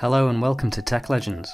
Hello and welcome to Tech Legends.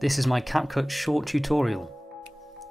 This is my CapCut short tutorial.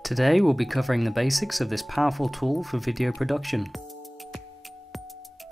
Today we'll be covering the basics of this powerful tool for video production.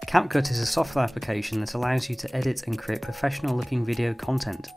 CapCut is a software application that allows you to edit and create professional looking video content.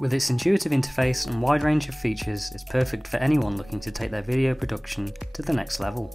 With its intuitive interface and wide range of features, it's perfect for anyone looking to take their video production to the next level.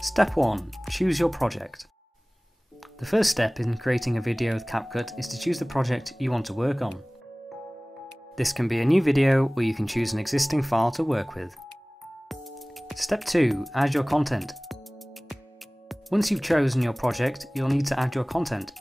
Step 1. Choose your project. The first step in creating a video with CapCut is to choose the project you want to work on. This can be a new video or you can choose an existing file to work with. Step 2. Add your content. Once you've chosen your project, you'll need to add your content.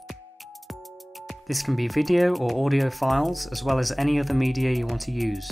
This can be video or audio files as well as any other media you want to use.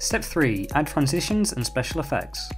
Step 3. Add transitions and special effects.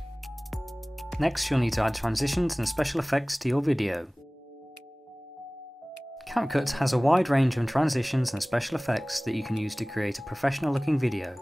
Next you'll need to add transitions and special effects to your video. CapCut has a wide range of transitions and special effects that you can use to create a professional looking video.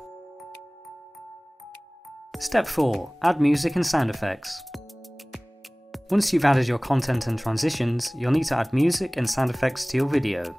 Step 4. Add music and sound effects. Once you've added your content and transitions, you'll need to add music and sound effects to your video.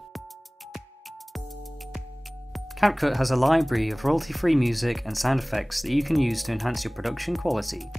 CapCut has a library of royalty-free music and sound effects that you can use to enhance your production quality.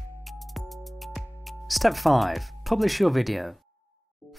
Step 5. Publish your video.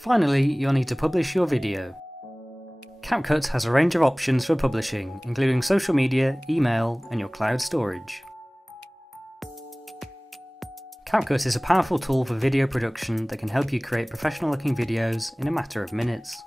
Finally, you'll need to publish your video. CapCut has a range of options for publishing, including social media, email, and your cloud storage. CapCut is a powerful tool for video production that can help you create professional looking videos in a matter of minutes.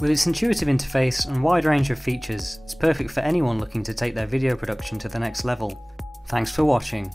With its intuitive interface and wide range of features, it's perfect for anyone looking to take their video production to the next level. Thanks for watching.